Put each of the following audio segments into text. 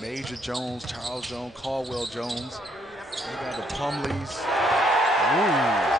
Major Jones, Charles Jones, Caldwell Jones. We got the Plumlees. Ooh.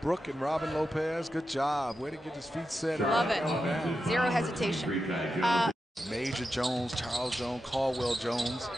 Brook and Robin Lopez, good job. Way to get his feet set. Love it. Zero hesitation. Uh, Major Jones, Charles Jones, Caldwell Jones.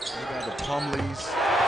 We got the Plumlees.